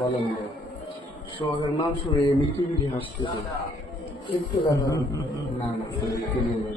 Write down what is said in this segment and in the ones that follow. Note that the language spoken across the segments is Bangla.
বলেন না মিটি মিটি হাসতেছে একটু কথা না না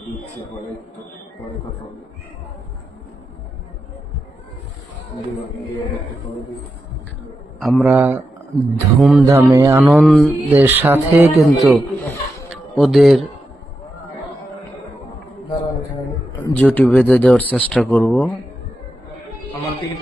দিচ্ছে পরে একটু পরে কথা হবে। আমরা ধুমধামে আনন্দের সাথে কিন্তু ওদের জুটি বেঁধে দেওয়ার চেষ্টা করব। আমার দিকে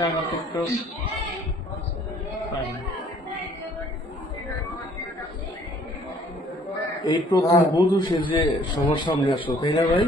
এই প্রথম বধূ সে যে সবার সামনে আসলো তাই না ভাই?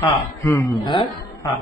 হ্যাঁ। হ্যাঁ? হ্যাঁ।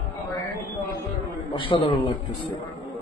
অসাধারণ লাগতেছে।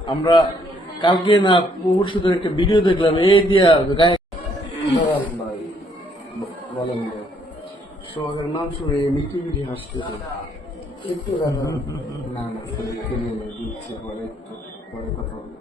আমরা কালকে না পরশুদের একটা ভিডিও দেখলাম এই দিয়া গায়ে ভাই। বলেন সোহাগের নাম শুনে মিটি মিটি হাসতেছে। একটু না না নিয়ে দিচ্ছে পরে একটু পরে কথা হবে।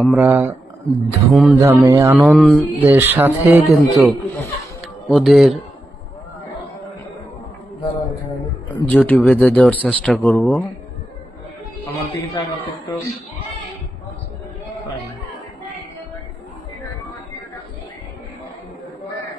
আমরা ধুমধামে আনন্দের সাথে কিন্তু ওদের জুটি বেঁধে দেওয়ার চেষ্টা করব। আমার দিকে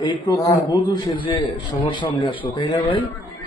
এই প্রথম বধূ সে যে সবার সামনে আসলো তাই না ভাই?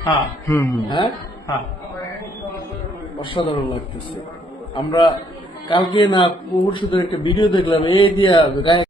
হ্যাঁ। হুম হুম। হ্যাঁ? হ্যাঁ। অসাধারণ লাগতেছে। আমরা কালকে না পরশুদের একটা ভিডিও দেখলাম এই দিয়া গায়ে